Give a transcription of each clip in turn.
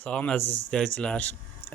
Salam əziz izləyicilər.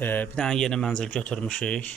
E, bir dənə yeni mənzil götürmüşük.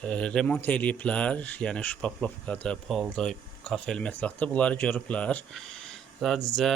E, remont eləyiblər. Yəni şpaplovkadır, polda, kafel metlatda bunları görüblər. Sadəcə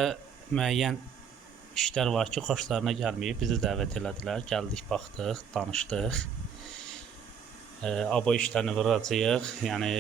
müəyyən işlər var ki, xoşlarına gəlməyib. Bizi dəvət elədilər. Gəldik, baxdıq, danışdıq. E, abo işlərini vuracağıq. Yəni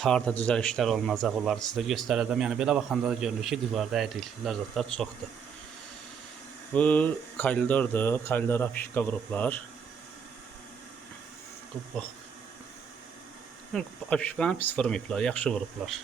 harda düzəlişlər olunacaq onları sizə göstərəcəm. Yəni belə baxanda da görülür ki, divarda əyriliklər zətlər çoxdur. Bu koridordur. Koridora pişka vurublar. Bax. Apişkanı pis vurmayıblar, yaxşı vurublar.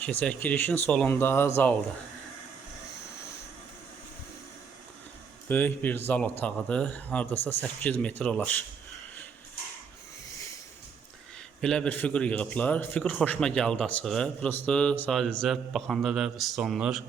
Keçək girişin solunda zaldır. Böyük bir zal otağıdır. Hardasa 8 metr olar. Belə bir fiqur yığıblar. Fiqur xoşuma gəldi açığı. Prosto sadəcə baxanda da olunur.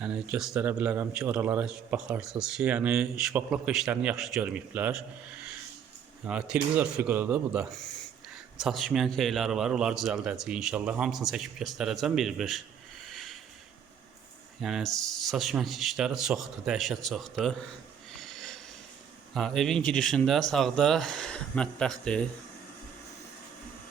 Yəni göstərə bilərəm ki, oralara baxarsınız ki, yəni şpaplovka işlərini yaxşı görməyiblər. Ya, televizor fiqurudur bu da. Çatışmayan şeyləri var, onları düzəldəcəyik inşallah. Hamısını çəkib göstərəcəm bir-bir. Yəni çatışmayan işləri çoxdur, dəhşət çoxdur. Ha, evin girişində sağda mətbəxdir.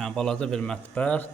Yəni balaca bir mətbəx.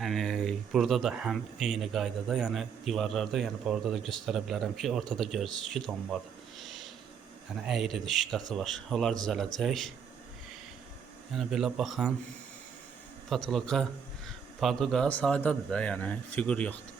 Yəni burada da həm eyni qaydada, yəni divarlarda, yəni orada da göstərə bilərəm ki, ortada görürsüz ki, donbadır. Yəni əyridir, şikası var. Onlar düzələcək. Yəni belə baxın. Patoloqa paduqa saydadır da, yəni fiqur yoxdur.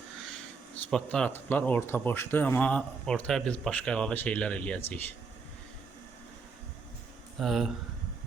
Spotlar atıblar, orta boşdur, amma ortaya biz başqa əlavə şeylər eləyəcəyik.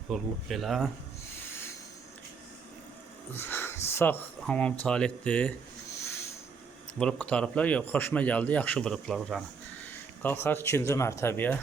Vurulub belə. Sağ hamam tualetdir. Vurub qutarıblar. Yox, xoşuma gəldi, yaxşı vurublar oranı. Qalxaq ikinci mərtəbəyə.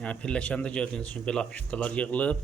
Yəni pilləkəndə gördüyünüz kimi belə apişkalar yığılıb.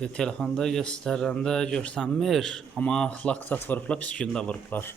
De telefonda göstərəndə görsənmir, amma laktat vurublar, pis gündə vurublar.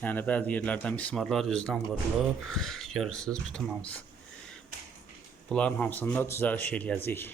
Yəni bəzi yerlərdə mismarlar üzdən vurulub. Görürsüz bütün hamısı. Bunların hamısında düzəliş eləyəcəyik.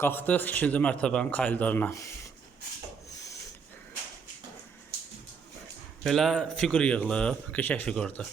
Qalxdıq ikinci mərtəbənin koridoruna. Belə fiqur yığılıb, qəşəng fiqurdur.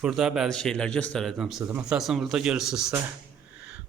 Burada bəzi şeylər göstərəcəm sizə. Məsələn, burada görürsünüzsə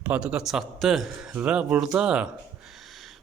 paduqa çatdı və burada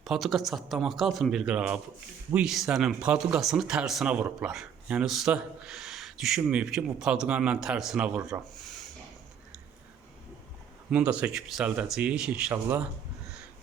paduqa çatlamaq qalsın bir qırağa. Bu hissənin paduqasını tərsinə vurublar. Yəni usta düşünməyib ki, bu paduqanı mən tərsinə vururam. Bunu da söküb düzəldəcəyik inşallah.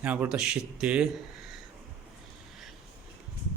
Yəni burada şitdir.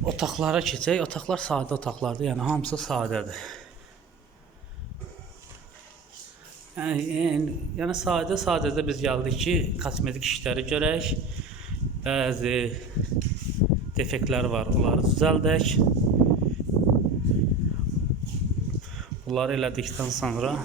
Otaqlara keçək. Otaqlar sadə otaqlardır. Yəni hamısı sadədir. Yəni, yəni, yəni sadə sadəcə biz gəldik ki, kosmetik işləri görək. Bəzi defektlər var, onları düzəldək. Bunları elədikdən sonra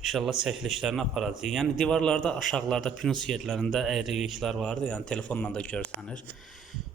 İnşallah çəkilişlərini aparacağıq. Yəni divarlarda, aşağılarda, pinus yerlərində əyriliklər vardı. Yəni telefonla da görsənir.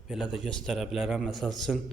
Belə də göstərə bilərəm. Məsəl üçün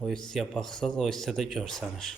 o hissəyə baxsaz, o hissədə görsənir.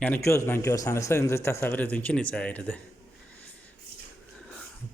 Yəni gözlə görsənirsə, indi təsəvvür edin ki, necə əyridir.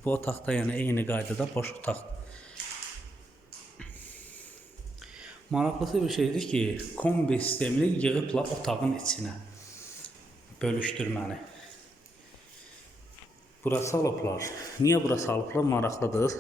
Bu otaqda yəni eyni qaydada boş otaq. Maraqlısı bir şeydir ki, kombi sistemini yığıblar otağın içinə. Bölüşdürməni. Bura salıblar. Niyə bura salıblar? Maraqlıdır.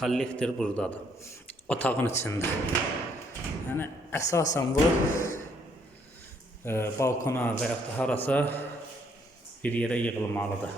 Kollektor buradadır. Otağın içində. Yəni əsasən bu e, balkona və ya da harasa bir yerə yığılmalıdır.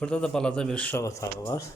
Burada da balaca bir uşaq otağı var.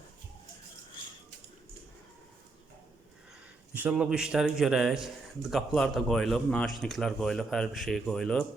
İnşallah bu işləri görək. Qapılar da qoyulub, naşniklər qoyulub, hər bir şey qoyulub.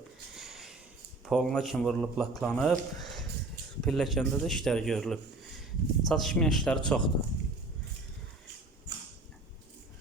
Poluna kim vurulub, laklanıb. Pilləkəndə də işlər görülüb. Çatışmayan işləri çoxdur.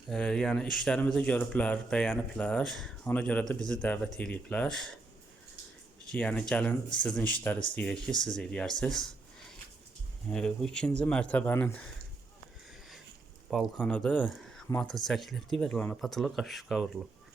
E, yəni işlərimizi görüblər, bəyəniblər. Ona görə də bizi dəvət ediblər. Ki, yəni gəlin sizin işləri istəyirik ki, siz eləyərsiniz. E, bu ikinci mərtəbənin balkonudur. Mata çəkilib, divarlarına patılıq aşıqqa vurulub.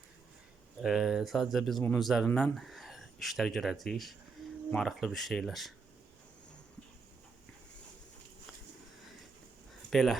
E, sadəcə biz bunun üzərindən işlər görəcəyik. Maraqlı bir şeylər. belə.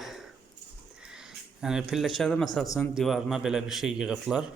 Yəni pilləkəndə məsəl üçün divarına belə bir şey yığıblar.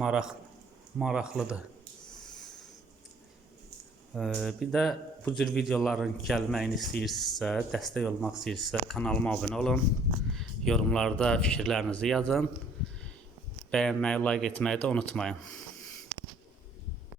Maraq maraqlıdır. Ee, bir də bu cür videoların gəlməyini istəyirsinizsə, dəstək olmaq istəyirsinizsə kanalıma abunə olun. Yorumlarda fikirlərinizi yazın. Bəyənməyi, like etməyi də unutmayın.